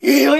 It's your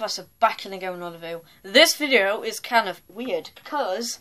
Master back in again with. This video is kind of weird because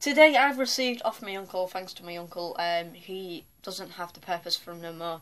today I've received off my uncle, thanks to my uncle, um, he doesn't have the purpose them no more.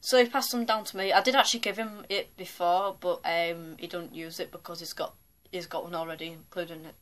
So he passed them down to me. I did actually give him it before, but um, he don't use it because he's got he's got one already, including it,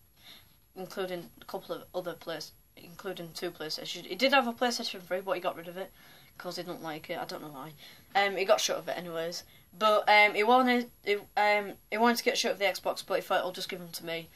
including a couple of other places, including two PlayStation. He did have a PlayStation 3, but he got rid of it because he didn't like it. I don't know why. Um, he got shut of it anyways. But um, he wanted he, um, he wanted to get shut of the Xbox, but he thought I'll just give them to me.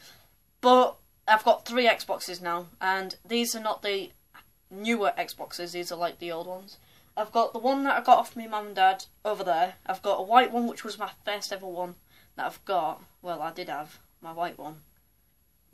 But I've got three Xboxes now, and these are not the newer Xboxes. These are like the old ones. I've got the one that I got off my mum and dad over there. I've got a white one, which was my first ever one that I've got. Well, I did have my white one,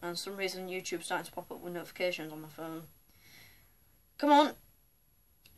and some reason YouTube's starting to pop up with notifications on my phone. Come on,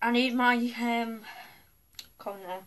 I need my um. Come there.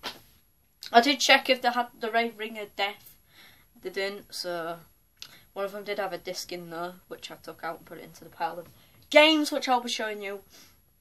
I did check if they had the Red Ring of Death. They didn't, so one of them did have a disc in there, which I took out and put it into the pile of games, which I'll be showing you.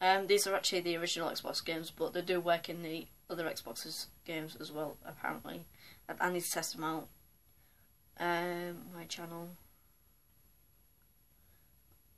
Um, these are actually the original Xbox games, but they do work in the other Xbox's games as well, apparently. I need to test them out. Um, my channel.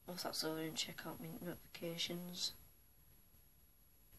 What's that so I check out my notifications.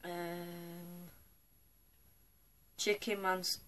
Um, Chicken Man's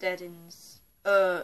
Deadins. Uh,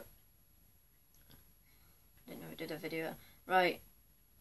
didn't know he did a video. Right,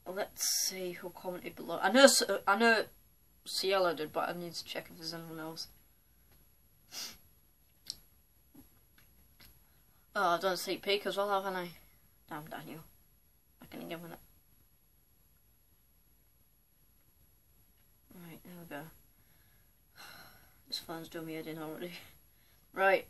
let's see who commented below. I know, I know, Cielo did, but I need to check if there's anyone else. Oh, I've done a sneak peek as well, haven't I? Damn, Daniel. I can with it. Right, there we go. This phone's doing me in already. Right.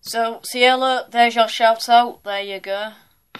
So, Ciela, there's your shout out. There you go.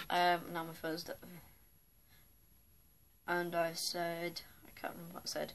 Um, now my dead. And I said, I can't remember what I said.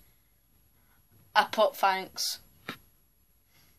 I put thanks.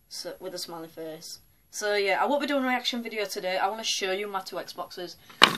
So, with a smiley face. So yeah, I won't be doing a reaction video today. I want to show you my two Xboxes.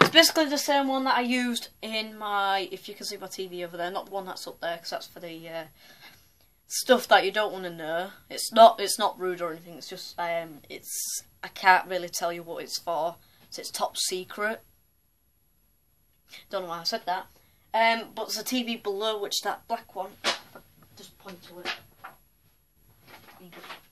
It's basically the same one that I used in my, if you can see my TV over there, not the one that's up there, because that's for the uh, stuff that you don't want to know. It's not it's not rude or anything. It's just um it's I can't really tell you what it's for. So it's top secret. Don't know why I said that. Um, but there's a TV below which that black one. Just point to it.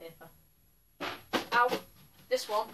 Paper. Ow! This one.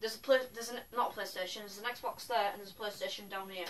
There's a play, there's an, not a PlayStation. There's an Xbox there, and there's a PlayStation down here.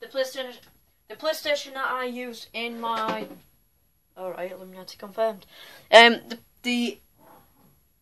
The PlayStation the PlayStation that I use in my alright, Illuminati confirmed. Um the the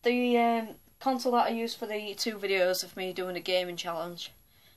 the um, console that I use for the two videos of me doing a gaming challenge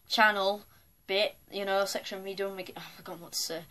channel bit, you know, section of me doing my oh, I forgot what to say.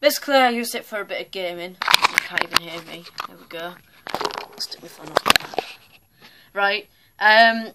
Basically I used it for a bit of gaming. You can't even hear me. There we go. Stick my phone up. Right. Um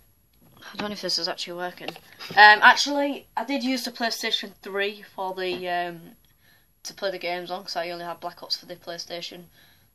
I don't know if this is actually working. Um, actually, I did use the PlayStation 3 for the um, to play the games on because I only had Black Ops for the PlayStation,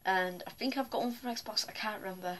and I think I've got one for Xbox. I can't remember,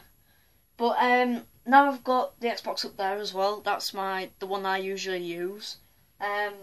but um, now I've got the Xbox up there as well. That's my the one I usually use. Um,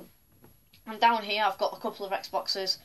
and down here I've got a couple of Xboxes,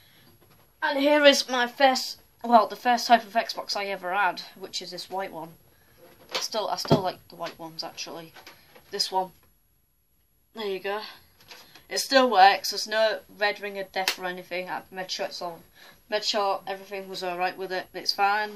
and here is my first, well, the first type of Xbox I ever had, which is this white one. I still, I still like the white ones actually this one. There you go. It still works. There's no red ring of death or anything. I've made sure it's all, made sure everything was alright with it. It's fine.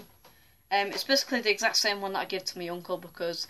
Um, it's basically the exact same one that I gave to my uncle because,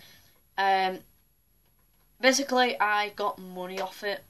um, basically I got money off it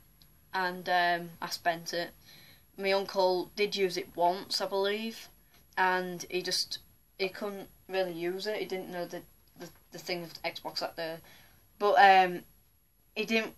and um, I spent it. My uncle did use it once, I believe, and he just he couldn't really use it. He didn't know the the, the thing with Xbox that there but um, he didn't.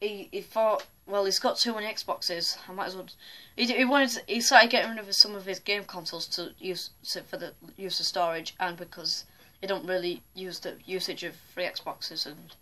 He, he thought, well, he's got too many Xboxes. I might as well. He, he wanted. To, he started getting rid of some of his game consoles to use to, for the use of storage, and because he don't really use the usage of free Xboxes and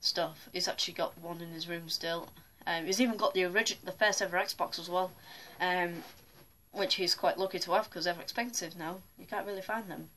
stuff. He's actually got one in his room still. Um, he's even got the original, the first ever Xbox as well, um, which he's quite lucky to have because they're expensive now. You can't really find them.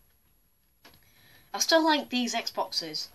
I still like these Xboxes.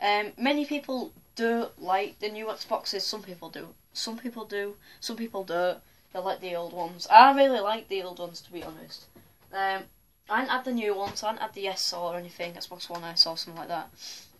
Um, many people do like the new Xboxes. Some people do. Some people do. Some people don't. They like the old ones. I really like the old ones, to be honest. Um, I didn't have the new ones. I didn't have the S or anything. Xbox One S or something like that.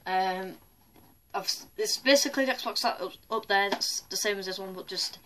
Um, I've, it's basically the Xbox that up, up there. That's the same as this one, but just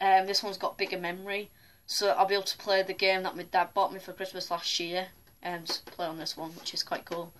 um, this one's got bigger memory, so I'll be able to play the game that my dad bought me for Christmas last year. And play on this one, which is quite cool.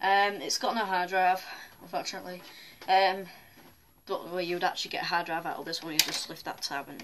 Um, it's got no hard drive, unfortunately. Um, but where you'd actually get a hard drive out of this one, you just lift that tab and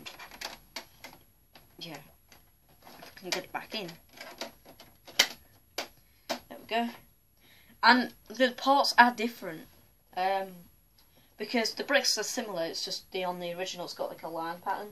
yeah, if I can get it back in. There we go. And the ports are different. Um, because the bricks are similar, it's just the on the original it's got like a line pattern,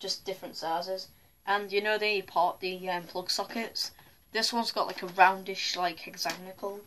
just different sizes. And you know the port, the um, plug sockets. This one's got like a roundish, like hexagonal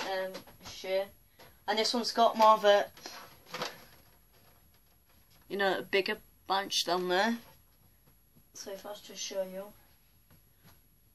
um, shape, and this one's got more of a, you know, a bigger bunch down there. So if I was to show you,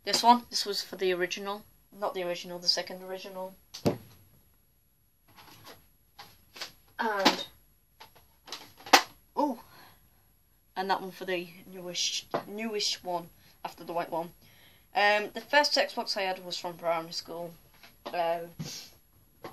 this one, this was for the original, not the original, the second original. And oh, and that one for the newish newish one after the white one. Um, the first Xbox I had was from primary school. Um,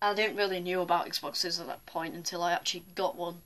I didn't really knew about Xboxes at that point until I actually got one.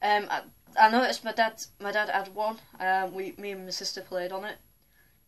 Um, I, I noticed my dad my dad had one. Um, we me and my sister played on it,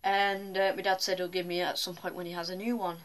and uh, my dad said he'll give me it at some point when he has a new one.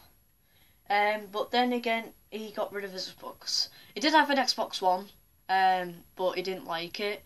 Um, but then again, he got rid of his Xbox. He did have an Xbox One, um, but he didn't like it.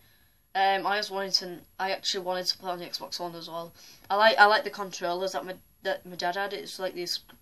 Um, I was wanting to. I actually wanted to play on the Xbox One as well. I like I like the controllers that my that my dad had. It's like this, like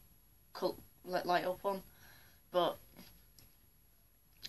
light up one, but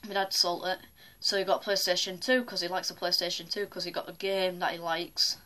my dad sold it. So he got PlayStation Two because he likes the PlayStation Two because he got a game that he likes,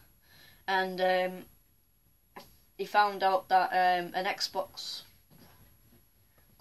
and um, he found out that um, an Xbox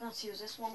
Let's use this one.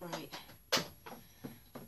Right.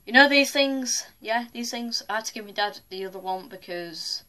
You know these things? Yeah, these things. I had to give my dad the other one because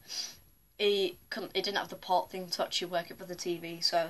he couldn't. He didn't have the port thing to actually work it for the TV. So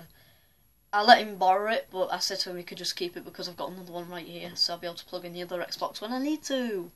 I let him borrow it, but I said to him he could just keep it because I've got another one right here, so I'll be able to plug in the other Xbox when I need to.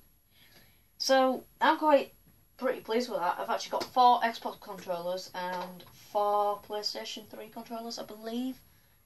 So I'm quite pretty pleased with that. I've actually got four Xbox controllers and four PlayStation 3 controllers, I believe.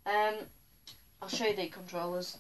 Um, I'll show you the controllers.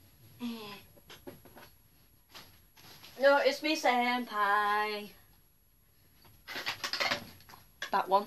no, it's me senpai. That one.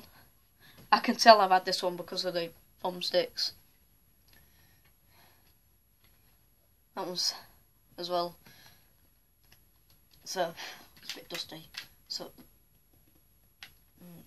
I can tell I've had this one because of the thumbsticks. That one's as well. So, it's a bit dusty. So, mm.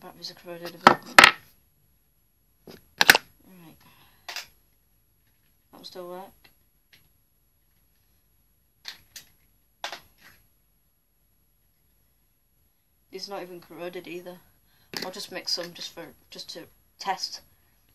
batteries are corroded a bit. Right. That will still work. It's not even corroded either. I'll just mix some just for just to test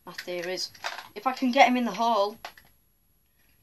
my theories. If I can get him in the hole,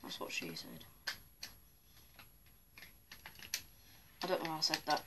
that's what she said. I don't know why I said that.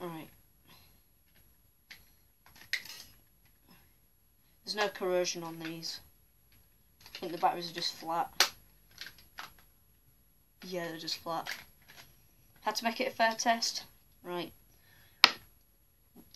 Alright. There's no corrosion on these. I think the batteries are just flat. Yeah, they're just flat. Had to make it a fair test. Right.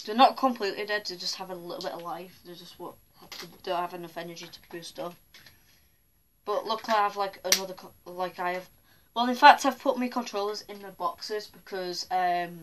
They're not completely dead, they just have a little bit of life. They're just what don't have enough energy to boost stuff. But luckily I have like another, like I have, well in fact I've put my controllers in the boxes because um,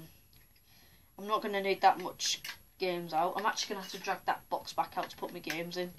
I'm not going to need that much games out. I'm actually going to have to drag that box back out to put my games in.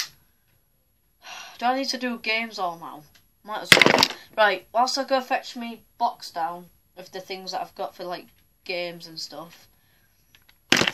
Do I need to do games all now? Might as well. Right, whilst I go fetch me box down of the things that I've got for like games and stuff,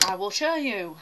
I will show you.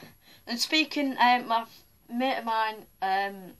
And speaking, um, my mate of mine, um,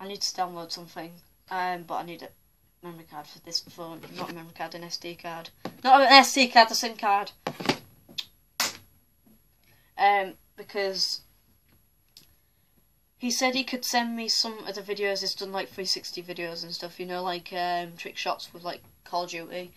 I need to download something, um, but I need a memory card for this phone. Not a memory card, an SD card. Not an SD card, a SIM card. Um, because he said he could send me some of the videos he's done like 360 videos and stuff you know like um, trick shots with like Call of Duty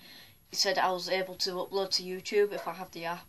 he said I was able to upload to YouTube if I have the app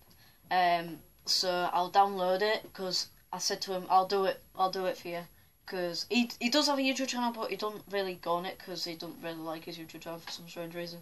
um, so I'll download it because I said to him I'll do it I'll do it for you because he, he does have a YouTube channel but he don't really go on it because he don't really like his YouTube channel for some strange reason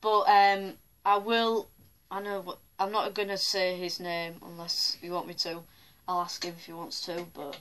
but um, I will I know what I'm not gonna say his name unless you want me to. I'll ask him if he wants to, but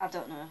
I don't know.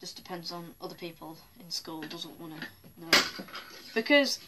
Just depends on other people in school doesn't want to know because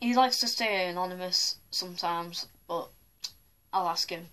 he likes to stay anonymous sometimes, but I'll ask him.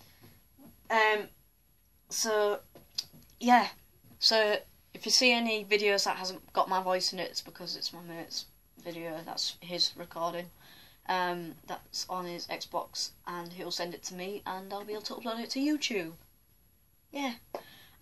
Um, so yeah, so if you see any videos that hasn't got my voice in it, it's because it's my mate's video. That's his recording. Um, that's on his Xbox, and he'll send it to me, and I'll be able to upload it to YouTube. Yeah.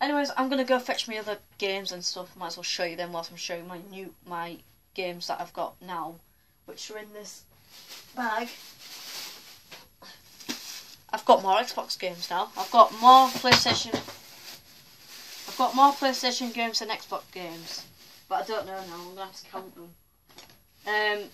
Anyways, I'm gonna go fetch my other games and stuff. Might as well show you them whilst I'm showing my new my games that I've got now, which are in this bag. I've got more Xbox games now. I've got more PlayStation. I've got more PlayStation games than Xbox games, but I don't know now. I'm gonna have to count them. Um,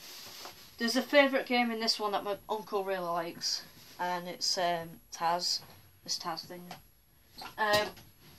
there's a favourite game in this one that my uncle really likes, and it's um, Taz. This Taz thing. Um,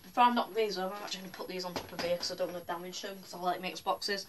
before I knock these over, I'm actually gonna put these on top of here because I don't want to damage them because I like mix boxes.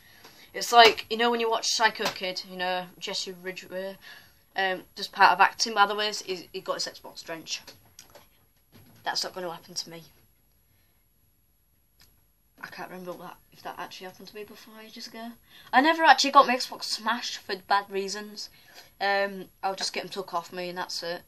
It's like you know when you watch Psycho Kid, you know Jesse Ridgway, um, just part of acting. By the way, he, he got his Xbox drench. That's not going to happen to me. I can't remember that if that actually happened to me before ages ago. I never actually got my Xbox smashed for bad reasons. Um, I'll just get them took off me and that's it.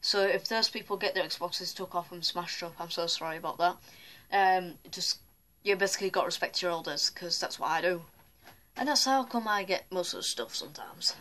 So if those people get their Xboxes took off and smashed up, I'm so sorry about that. Um, just you basically got to respect your elders because that's what I do, and that's how come I get most of the stuff sometimes.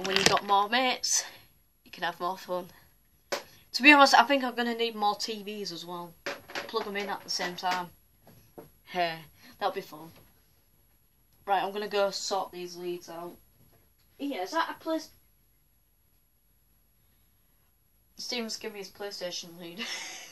And when you've got more mates, you can have more fun. To be honest, I think I'm gonna need more TVs as well. Plug them in at the same time. Hey, that'll be fun. Right, I'm gonna go sort these leads out. Yeah, is that a place? Steven's giving me his PlayStation lead.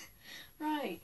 right.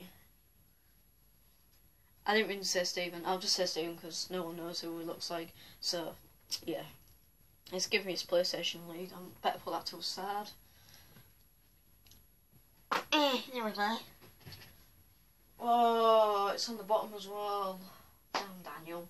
I didn't mean to say Steven. I'll just say Steven because no one knows who he looks like. So, yeah. He's giving me his PlayStation lead. I better put that to the side. Eh, there we go. Oh, it's on the bottom as well. Damn, Daniel.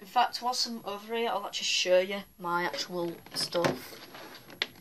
In fact, whilst I'm over here, I'll actually show you my actual stuff.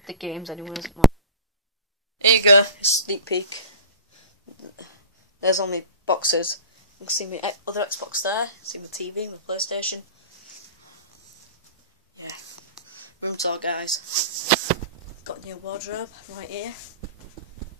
The games, anyways. Here you go, sneak peek. There's all my boxes. You can see my other Xbox there, see my TV, my PlayStation. Yeah, room tour guys. Got a new wardrobe right here.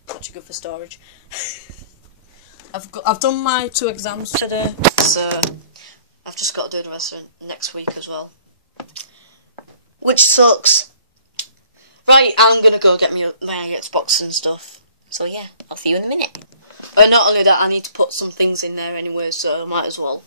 Actually good for storage. I've got, I've done my two exams today, so I've just got to do the rest next week as well. Which sucks. Right, I'm gonna go get me my Xbox and stuff. So yeah, I'll see you in a minute. And not only that, I need to put some things in there anyway, so I might as well.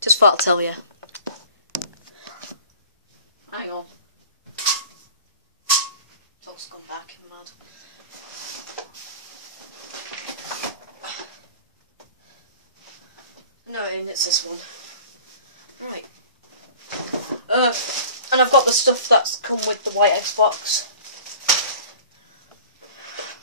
Just thought I'd tell you. Hang on. No, it's this one. Right. Uh, and I've got the stuff that's come with the white Xbox.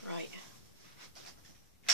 Right.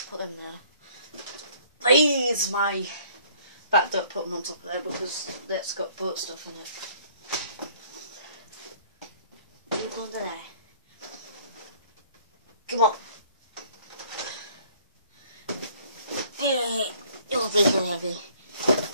Put them there. These, my... Back don't put them on top of there because that's got boat stuff in it. You go there. Come on.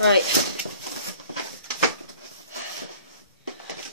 Right.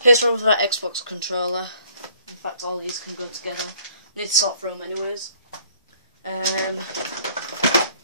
Here's one with that Xbox controller. In fact, all these can go together. Need to sort through them anyways. Um,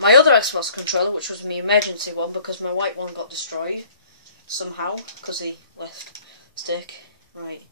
my other Xbox controller, which was my emergency one because my white one got destroyed somehow because he left stick. Right.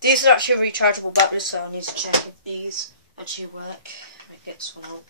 These are actually rechargeable batteries, so I need to check if these actually work. Right, get this one out.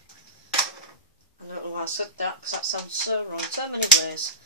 I don't know why I said that because that sounds so wrong so many ways.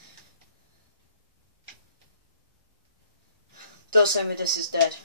Don't me this is dead.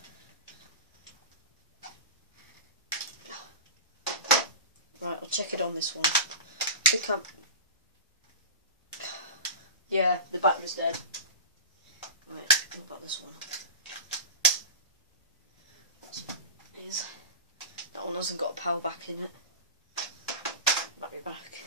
Right, I'll check it on this one. I think I'm... Yeah, the battery's dead. Right, what about this one? Is that one hasn't got a power back in it. Battery back.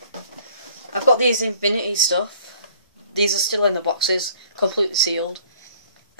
I've got these Infinity stuff. These are still in the boxes, completely sealed.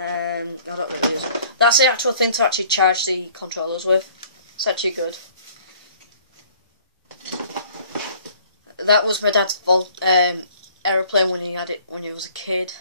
Um, really. That's the actual thing to actually charge the controllers with. It's actually good. That was my dad's vol- um, aeroplane when he had it when he was a kid.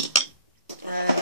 Um,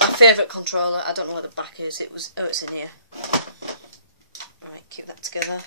my favourite controller, I don't know where the back is, it was, oh it's in here. Right, keep that together.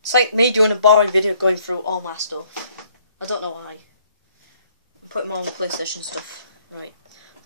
It's like me doing a boring video going through all my stuff. I don't know why. Putting Put more PlayStation stuff. Right,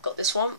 got this one.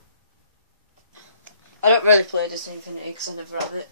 I don't really play Disney Infinity because I never have it.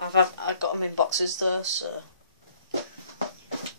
I've had, I got them in boxes though, so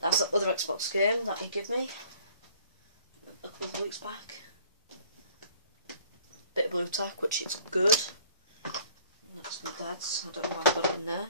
that's the other Xbox game that he gave me a couple of weeks back. Bit of Blu Tack, which is good. That's my dad's. I don't know why I got it in there.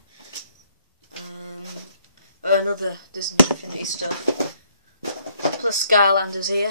Um, another Disney Infinity stuff. Plus Skylanders here.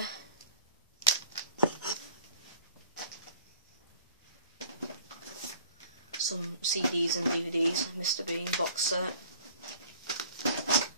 Some CDs and DVDs. Mr. Bean box set.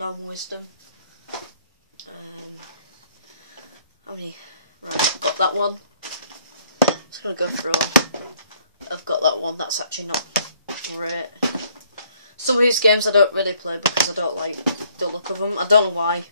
Norman Wisdom. Um, how many? Right, got that one. Just gonna go through. I've got that one. That's actually not great. Some of these games I don't really play because I don't like the look of them. I don't know why.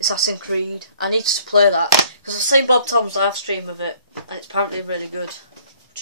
Assassin's Creed. I need to play that because I've seen Bob Tom's live stream of it, and it's apparently really good.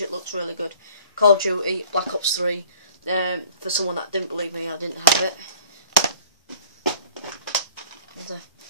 It looks really good. Call of Duty, Black Ops 3. Um, for someone that didn't believe me, I didn't have it.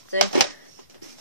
Thing.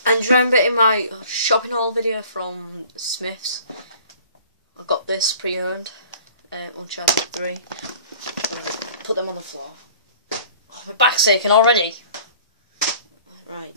And remember in my shopping haul video from Smiths, I got this pre-owned, um, Uncharted 3. Put them on the floor. Oh, my back's aching already. Right.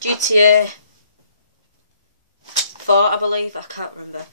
GTA 4, I believe. I can't remember.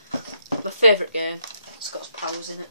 My favourite game. It's got powers in it.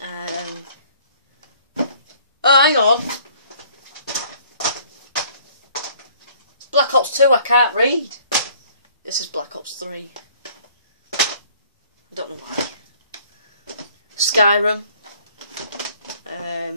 Um, oh, hang on. It's Black Ops 2, I can't read. This is Black Ops 3. I don't know why. Skyrim. Um,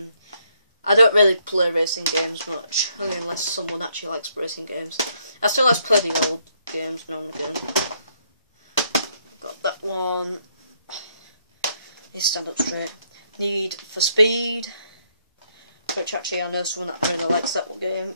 I don't really play racing games much, I mean, unless someone actually likes racing games. I still like to play the old and again. Got that one. Need stand up straight. Need for Speed, which actually I know someone that really likes that game,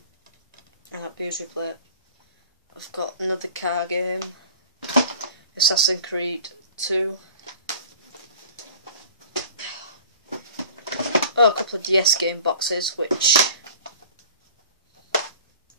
and I usually play it. I've got another car game, Assassin's Creed 2. Oh, a couple of DS game boxes, which,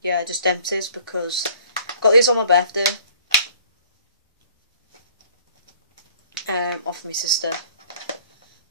yeah, just empties because got these on my birthday. Um, off my sister.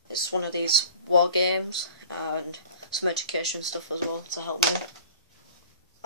It's one of these war games and some education stuff as well to help me.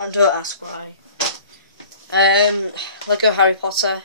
And don't ask why. Um, Lego Harry Potter.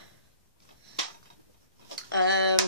Um,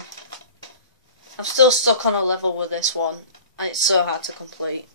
I'm still stuck on a level with this one, and it's so hard to complete.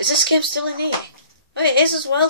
Is this game still in here? Oh, it is as well.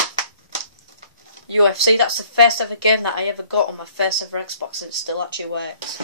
UFC, that's the first ever game that I ever got on my first ever Xbox, and it still actually works.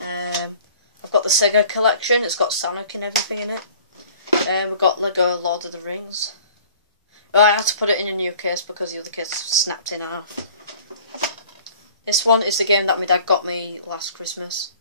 Um, I've got the Sega collection, it's got Sonic and everything in it. Um, we've got Lego Lord of the Rings. Oh, I had to put it in a new case because the other case snapped in half. This one is the game that my dad got me last Christmas.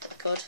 Pretty good.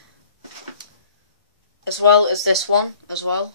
As well as this one, as well.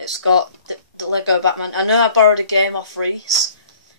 It's got the, the Lego Batman. I know I borrowed a game off Reese,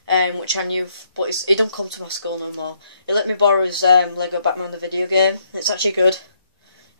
um, which I knew, but he don't come to my school no more. He let me borrow his um, Lego Batman the video game. It's actually good,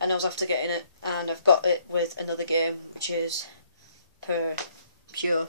and I was after getting it, and I've got it with another game, which is per pure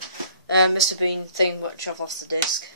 um, Mr. Bean thing, which I've lost the disc.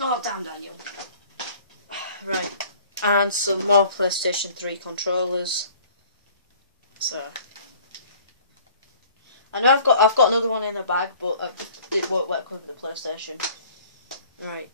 Oh damn, Daniel. Right, and some more PlayStation 3 controllers. So. I know I've got I've got another one in the bag, but uh, it won't work with the PlayStation. Right.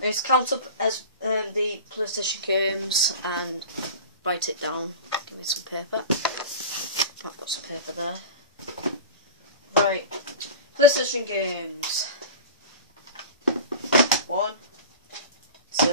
Let's count up as um, the PlayStation games and write it down. Give me some paper. I've got some paper there. Right. PlayStation games. One, two,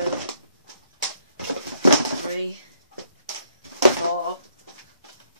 three, four,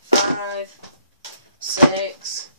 five, six,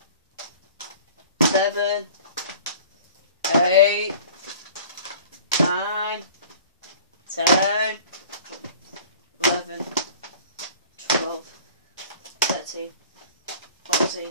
10, 11, 12, 13, 14,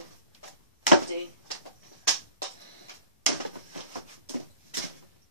15,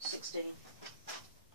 16,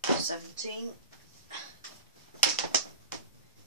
17,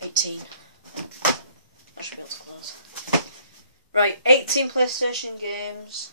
18. I should be able to close. Right, 18 PlayStation games.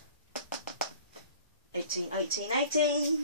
18, 18, 18.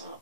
Oh.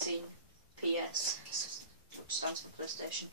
18 PS, which stands for PlayStation.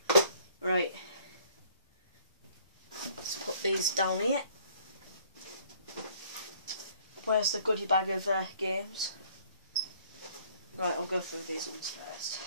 Right. Let's put these down here. Where's the goodie bag of uh, games? Right, I'll go through these ones first.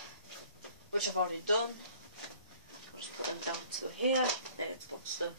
Which I've already done. I'll just put them down to here. There's lots of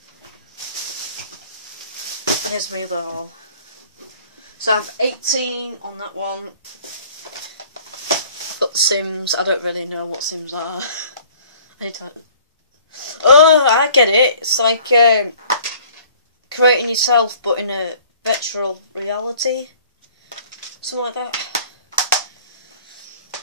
Here's my other haul. So I have 18 on that one. Got Sims. I don't really know what Sims are. I need to. Oh, I get it. It's like uh, creating yourself, but in a virtual reality, something like that.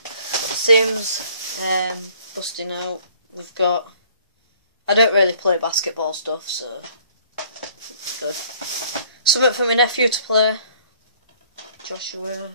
Sims, um, busting out. We've got. I don't really play basketball stuff, so good. Something for my nephew to play. Joshua.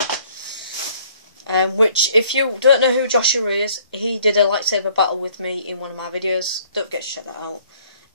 Um, which, if you don't know who Joshua is, he did a lightsaber battle with me in one of my videos. Don't forget to check that out.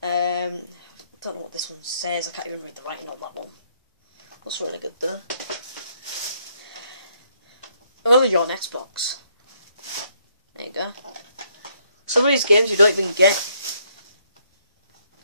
Um, I don't know what this one says. I can't even read the writing on that one. That's really good though. Only on Xbox. There you go. Some of these games you don't even get.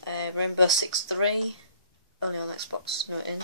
Uh, Rainbow Six Three, only on Xbox. Note in.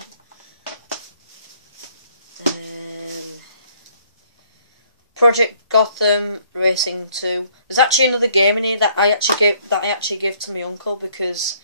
Project Gotham Racing 2. There's actually another game in here that I actually gave that I actually gave to my uncle because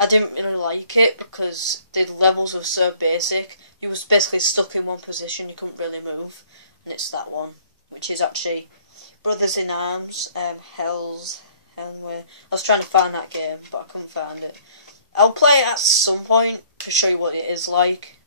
I didn't really like it because the levels were so basic. You was basically stuck in one position, you couldn't really move, and it's that one, which is actually Brothers in Arms, um, Hell's Hellway. I was trying to find that game, but I couldn't find it. I'll play it at some point to show you what it is like.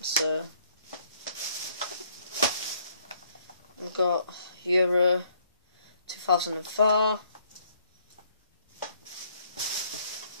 So. I've got Euro 2004.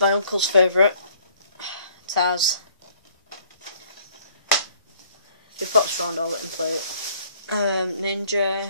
My uncle's favourite, Taz. Got around, I'll let play it. Um, Ninja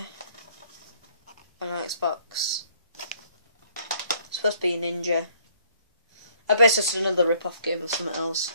on Xbox. It's supposed to be Ninja. I bet it's another rip-off game or something else.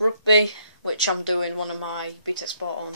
Rugby, which I'm doing one of my BTEC Sport on.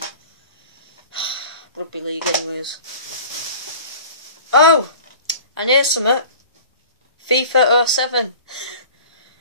rugby league anyways. Oh! And here's something. FIFA 07.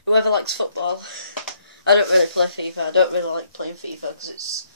Whoever likes football. I don't really play FIFA. I don't really like playing FIFA because it's...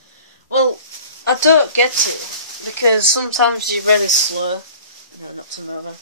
Well, I don't get it. Because sometimes you're really slow. No, not tomorrow.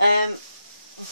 Um,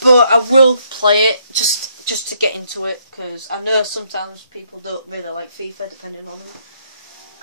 but I will play it just just to get into it because I know sometimes people don't really like FIFA depending on them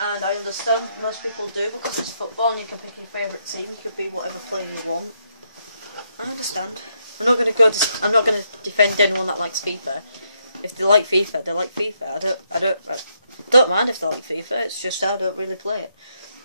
and I understand most people do because it's football and you can pick your favourite team. You can be whatever player you want. I understand. I'm not gonna go. To, I'm not gonna defend anyone that likes FIFA. If they like FIFA, they like FIFA. I don't. I don't. I don't mind if they like FIFA. It's just I don't really play it.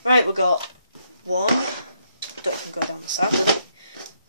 Right, we got one. Don't go down the side.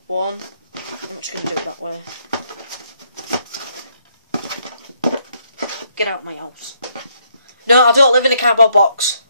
One. I'm just gonna do it that way. Get out of my house. No, I don't live in a cardboard box.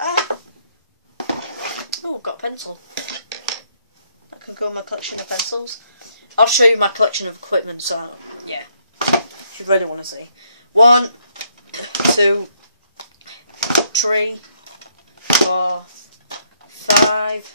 Ah. Oh, I've got a pencil. I can go in my collection of pencils. I'll show you my collection of equipment, so yeah. If you really want to see. One, two, three, four, five,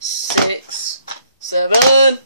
six, seven.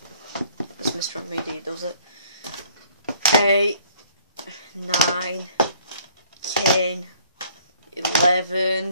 This Mr. Media does it eight, nine, ten, eleven,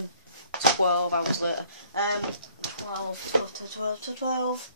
twelve hours later. Um, 12, 12 to 12 to 12,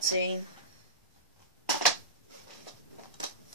13,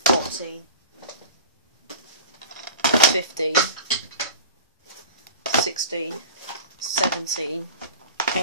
14, 15, 16, 17,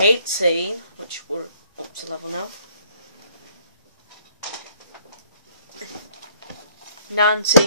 18, which we're up to level now, 19,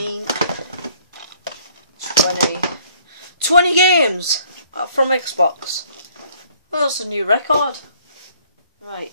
20, 20 games uh, from Xbox. Well, that's a new record. Right.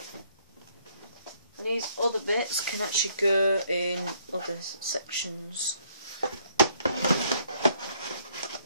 And these other bits can actually go in other sections.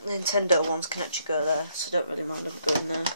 Nintendo ones can actually go there, so I don't really mind them going there.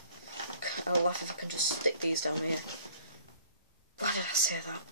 I'll laugh if I can just stick these down here. Why did I say that?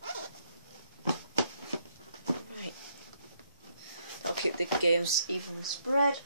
Right. I'll keep the games even spread.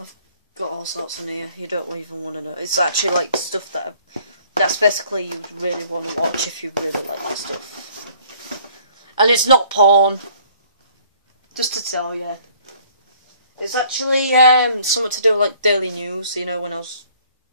I've got all sorts in here. You don't even want to know. It's actually like stuff that that's basically you really want to watch if you really like that stuff. And it's not porn. Just to tell you. It's actually um, something to do with like daily news, you know, when I was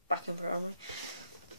back in primary.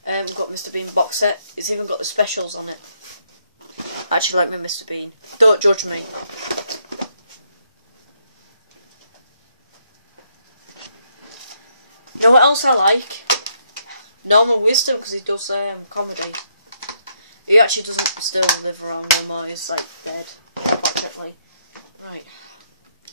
Um, got Mr. Bean box set. It's even got the specials on it. I actually like my Mr. Bean. Don't judge me. You know what else I like? Norman Wisdom, because he does um, comedy. He actually doesn't still live around no more, he's like dead, unfortunately. Right.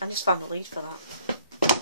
I just found his lead for that.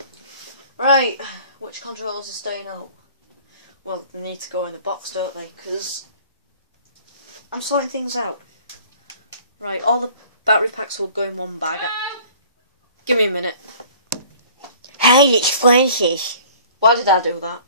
Right, which controllers are staying out? Well, they need to go in the box, don't they? Because I'm sorting things out. Right, all the battery packs will go in one bag. Give me a minute. Hey, it's Francis. Why did I do that?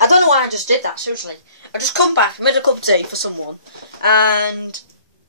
I don't know why I just did that, seriously. I just come back, made a cup of tea for someone, and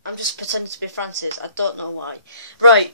I'm just pretending to be Francis. I don't know why. Right.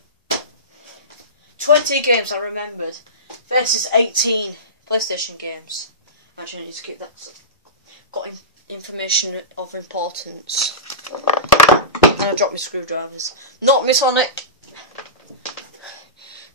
20 games I remembered versus 18 PlayStation games. Actually, I need to keep that. Got in information of importance. And I dropped my screwdrivers. Not my Sonic.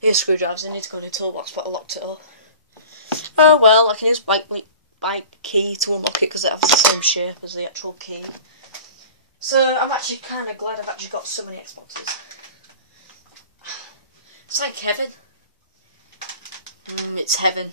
Here's screwdrivers. I need to go in the toolbox, but I locked it up. Oh well, I can use bike bike key to unlock it because it has the same shape as the actual key. So I'm actually kind of glad I've actually got so many Xboxes. It's like heaven. Mm, it's heaven.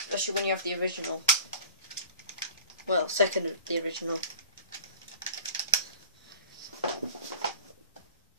Especially when you have the original. Well, second the original.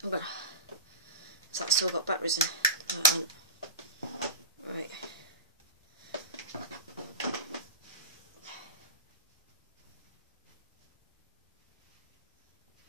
Okay. So I've still got batteries in. Um, right.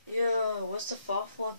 Yo, what's the fourth one?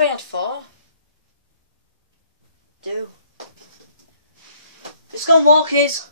Had four. Do. Let's go and walk his.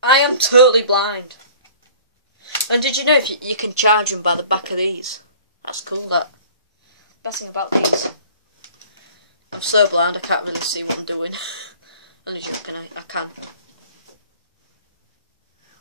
I am totally blind. And did you know you, you can charge them by the back of these? That's cool, that. Best thing about these. I'm so blind I can't really see what I'm doing. Only joking, I, I can.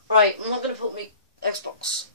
Right, I'm not going to put my Xbox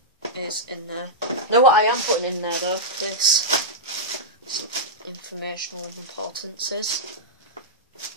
is in there. Know what I am putting in there though? This. Some informational importances.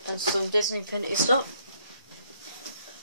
And some Disney Infinity stuff.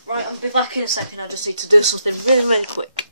Right, I'll be back in a second. I just need to do something really, really quick.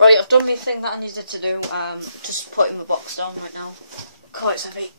Right, I've done my thing that I needed to do. Um, just putting the box down right now. Quite heavy.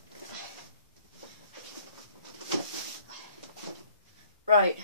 Right.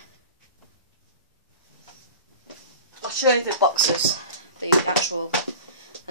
I'll show you the boxes.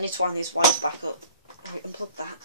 Need to wind these wires back up. Right, unplug that.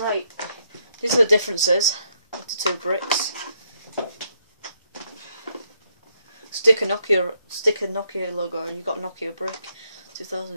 Right. These are the differences the two bricks. Stick a Nokia, stick a Nokia logo, and you've got a Nokia brick. 2000.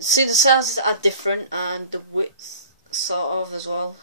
See, the sizes are different, and the width sort of as well.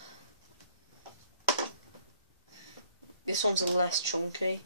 This one's less chunky.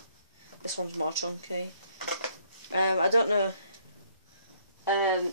This one's more chunky. Um, I don't know. Um,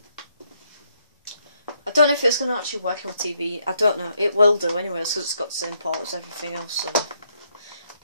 I don't know if it's going to actually work on TV. I don't know. It will do anyway, because it's got the same port as everything else. So.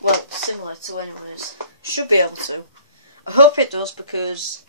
Well, similar to anyways. Should be able to. I hope it does because,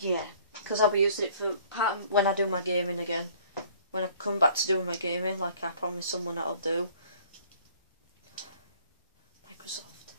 yeah, because I'll be using it for part when I do my gaming again. When I come back to doing my gaming, like I promised someone I'll do. Microsoft.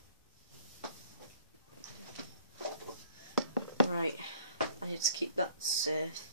Right, I need to keep that safe.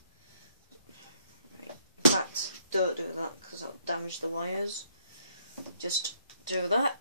Right, don't do that because I'll damage the wires. Just do that.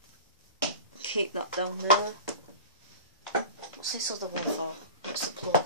Keep that down there. What's this other one for? What's the plug?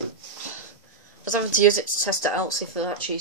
I was having to use it to test it out, see if it actually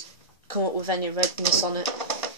come up with any redness on it.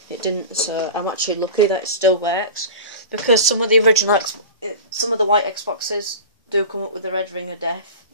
It didn't, so I'm actually lucky that it still works because some of the original, X- eh, some of the white Xboxes do come up with the red ring of death,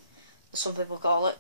as some people call it,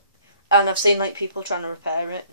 and I've seen like people trying to repair it.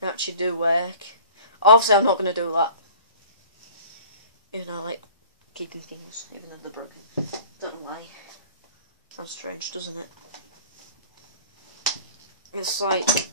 They actually do work. Obviously, I'm not going to do that. You know, like keeping things even though they're broken. Don't know why. Sounds strange, doesn't it? It's like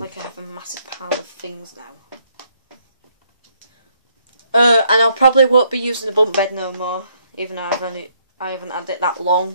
like I have a massive pile of things now. Uh, and I probably won't be using the bunk bed no more, even though I haven't, I haven't had it that long.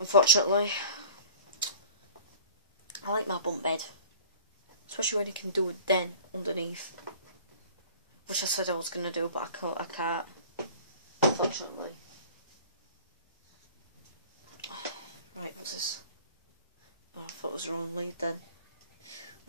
Unfortunately, I like my bunk bed, especially when you can do a den underneath, which I said I was gonna do, but I can't. I can't. Unfortunately. Right, what's this? Oh, I thought it was wrong lead then.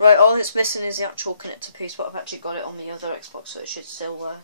Right, all it's missing is the actual connector piece, but I've actually got it on the other Xbox, so it should still work.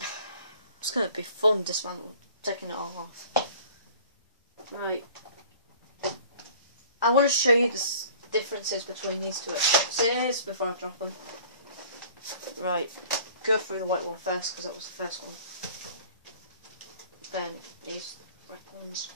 It's gonna be fun dismantling, taking it all off. Right. I want to show you the differences between these two Xboxes before I drop them. Right, go through the white one first, because that was the first one. Then these red ones.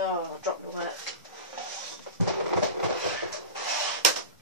Oh, I dropped the work.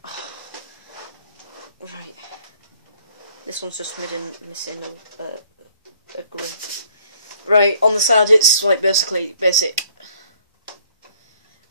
Right. This one's just missing, missing a, a, a grip. Right, on the side it's like basically basic.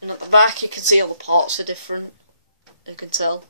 And at the back you can see all the parts are different. You can tell.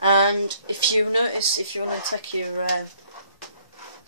And if you notice, if you want to take your uh,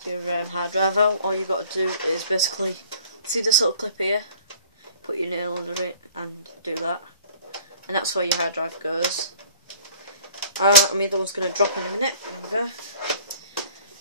your um, hard drive out, all you've got to do is basically see this little clip here put your nail under it and do that. And that's where your hard drive goes. Uh, and the other one's going to drop in a minute.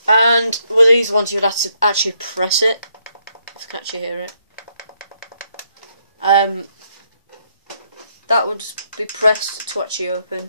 And with these ones, you'd have to actually press it. If you can actually hear it. Um, that would be pressed to actually open.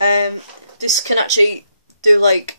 Um, this can actually do like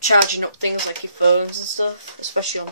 charging up things like your phones and stuff, especially on.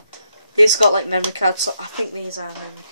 These got like memory cards. So I think these are memory card.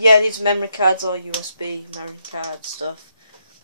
Yeah, these memory cards are USB memory card stuff.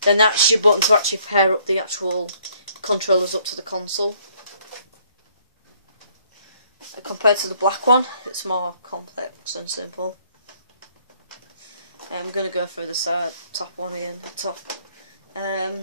Then that's your button to actually pair up the actual controllers up to the console. And compared to the black one, it's more complex and simple. I'm going to go through the side, top one again, top. Um,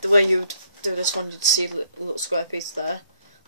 the way you would do this one, you'd see the little square piece there.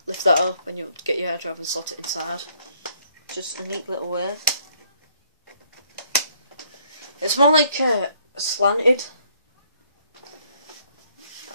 Lift that up and you'll get your hard drive and slot it inside. Just a neat little way. It's more like uh, slanted.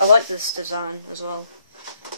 I like this design as well.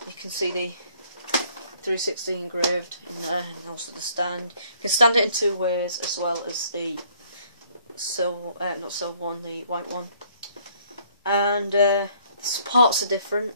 You can see the 360 engraved in there, and also the stand. You can stand it in two ways as well as the silver, uh, not silver one, the white one. And uh, the parts are different,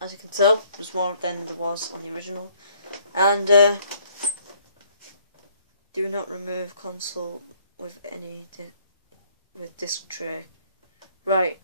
as you can tell. There's more than there was on the original. And uh, do not remove console with any with disc tray. Right,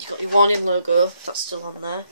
you've got your warning logo. That's still on there.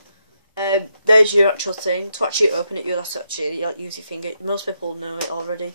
Um, there's your actual thing. To actually open it, you'll have to actually like, use your finger. Most people know it already.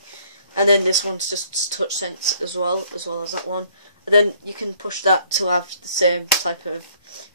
And then this one's just touch sense as well, as well as that one. And then you can push that to have the same type of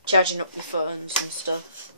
charging up your phones and stuff,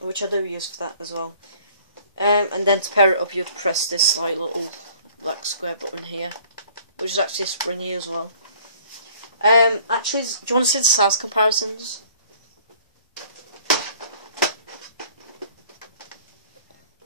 which I do use for that as well. Um, and then to pair it up, you'd press this like little black square button here, which is actually springy as well. Um, actually, do you want to see the size comparisons?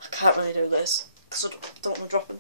I can't really do this because I don't, don't want to drop them.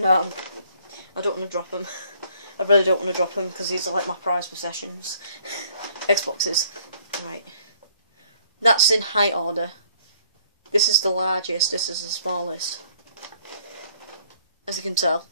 No, I don't want to drop them. I really don't want to drop them because these are like my prized possessions. Xboxes. Right. That's in height order. This is the largest, this is the smallest. As you can tell.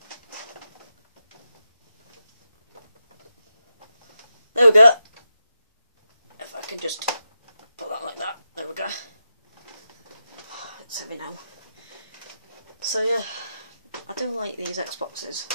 There we go. If I could just put that like that. There we go. It's heavy now. So yeah, I do like these Xboxes.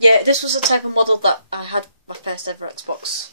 Yeah, this was the type of model that I had my first ever Xbox.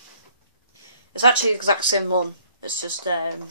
It's actually the exact same one. It's just um,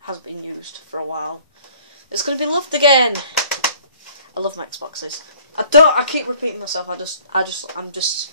has been used for a while. It's going to be loved again. I love my Xboxes. I don't. I keep repeating myself. I just. I just. I'm just.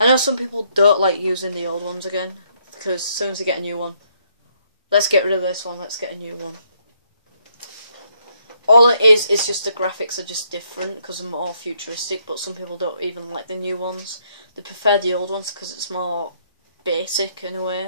I know some people don't like using the old ones again because as soon as they get a new one, let's get rid of this one. Let's get a new one. All it is is just the graphics are just different because they're more futuristic. But some people don't even like the new ones. They prefer the old ones because it's more basic in a way.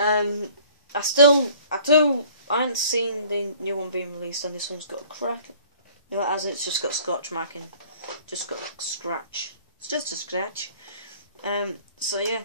Um, I still, I do, I haven't seen the new one being released, and this one's got a crack. You know, as it's just got scotch marking, just got a scratch. It's just a scratch. Um, so yeah.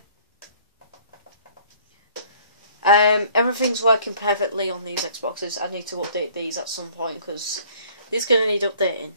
Um, everything's working perfectly on these Xboxes. I need to update these at some point because these are going to need updating,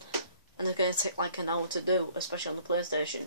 and they're going to take like an hour to do, especially on the PlayStation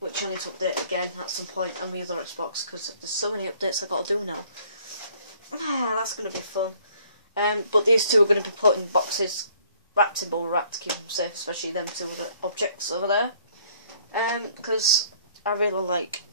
which I need to update again at some point on the other Xbox because there's so many updates I've got to do now. Ah, that's going to be fun. Um, but these two are going to be put in boxes wrapped in bubble wrap to keep them safe, especially them two other objects over there. Because um, I really like,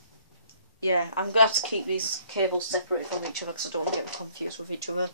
yeah, I'm going to have to keep these cables separated from each other because I don't want to get confused with each other.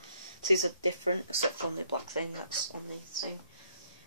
These are different except from the black thing that's on the thing.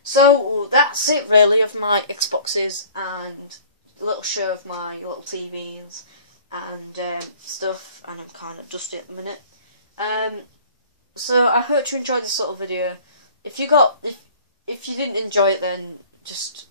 So that's it really of my Xboxes and a little show of my little TVs and um, stuff, and I'm kind of dusty at the minute. Um, so I hope you enjoyed this little video. If you got, if if you didn't enjoy it, then just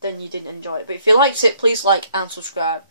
then you didn't enjoy it. But if you liked it, please like and subscribe,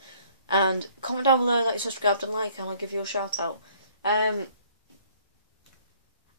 and comment down below that you subscribed and like, and I'll give you a shout out. Um,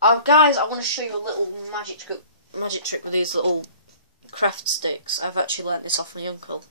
uh, guys, I want to show you a little magic trick, magic trick with these little craft sticks. I've actually learnt this off my uncle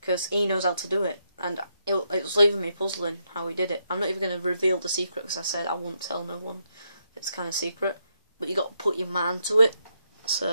because he knows how to do it, and it, it was leaving me puzzling how he did it. I'm not even going to reveal the secret because I said I won't tell no one. It's kind of secret, but you got to put your mind to it. So,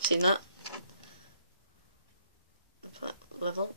seen that? that Level.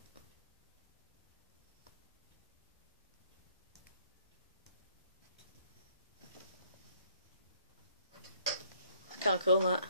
Kind of cool that.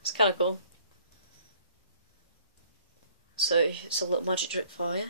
It's kind of cool. So it's a little magic trick for you.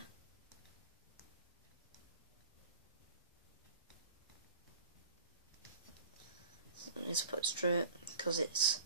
I need to put it straight because it's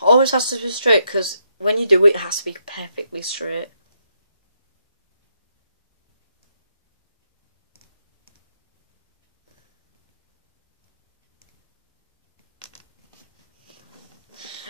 always has to be straight because when you do it, it has to be perfectly straight.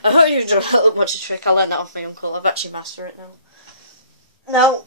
I hope you enjoyed that magic trick. I learned that off my uncle. I've actually mastered it now. Now,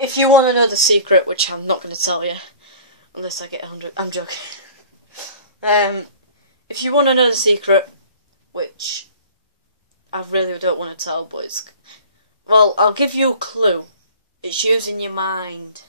if you want to know the secret, which I'm not going to tell you, unless I get 100, I'm joking. um, if you want the secret, which I really don't want to tell, but it's, well, I'll give you a clue. It's using your mind.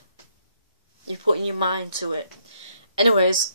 You're putting your mind to it. Anyways,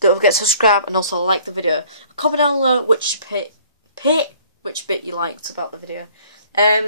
don't forget to subscribe and also like the video. Comment down below which pit pick which bit you liked about the video. Um,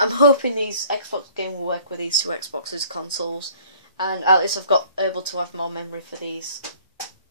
I'm hoping these Xbox game will work with these two Xboxes consoles, and at least I've got able to have more memory for these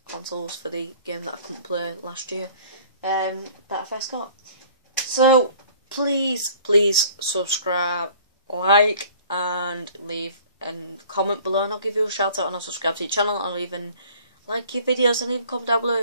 consoles for the game that I couldn't play last year um, that I first got. So please, please subscribe, like, and leave a comment below, and I'll give you a shout out and I'll subscribe to your channel. I'll even like your videos and even comment down below.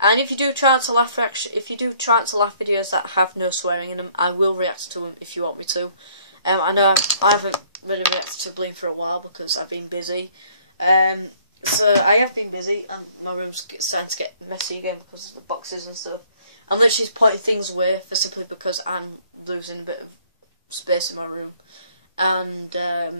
And if you do try to laugh if you do try to laugh videos that have no swearing in them, I will react to them if you want me to. Um, I know I haven't really reacted to Bleem for a while because I've been busy. Um, so I have been busy, and my room's starting to get messy again because of the boxes and stuff. I'm literally putting things away for simply because I'm losing a bit of space in my room, and um,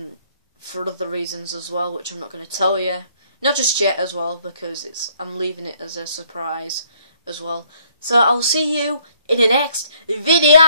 for other reasons as well, which I'm not going to tell you. Not just yet as well, because it's I'm leaving it as a surprise as well. So I'll see you in the next video.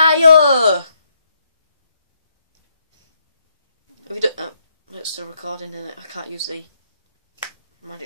If you don't, oh, it's still recording in it. I can't use the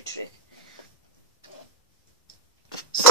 trick. So,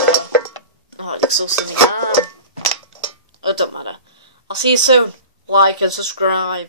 oh, it looks so silly. Ah, oh, it don't matter. I'll see you soon. Like and subscribe.